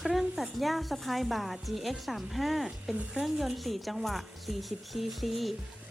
เครื่องตัดหญ้าสะพายบ่า GX35 เป็นเครื่องยนต์ 4 จังหวะ 40 cc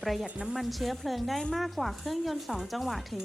ประหยัดน้ำมันเชื้อเพลิงได้มากกว่าเครื่องยนต์ 2 จังหวะถึง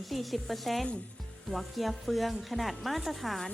40%หัวเกียร์เฟืองขนาดมาตรฐาน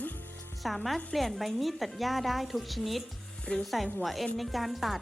สามารถเปลี่ยนใบมีดตัดหญ้าได้ทุกชนิด หรือใส่หัวเอ็นในการตัด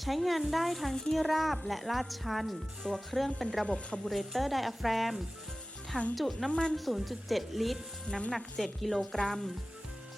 ใช้งานได้ทั้งที่ราบและลาดชัน ตัวเครื่องเป็นระบบคาร์บูเรเตอร์ไดอะแฟรม ถังจุน้ำมัน 0.7 ลิตร น้ำหนัก 7 กิโลกรัม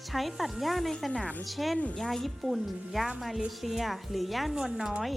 ใช้ตัดหญ้าในสนาม เช่น หญ้าญี่ปุ่น หญ้ามาเลเซีย หรือหญ้านวลน้อย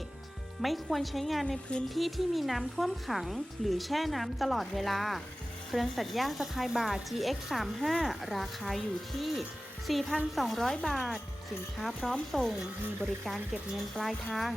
ไม่ควรใช้งานในพื้นที่ที่มีน้ำท่วมขัง หรือแช่น้ำตลอดเวลา เครื่องตัดหญ้าสะพายบ่า GX35 ราคาอยู่ที่ 4,200 บาท สินค้าพร้อมส่ง มีบริการเก็บเงินปลายทาง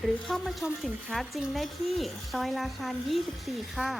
หรือเข้ามาชมสินค้าจริงได้ที่ ซอยลาซาน 24 ค่ะ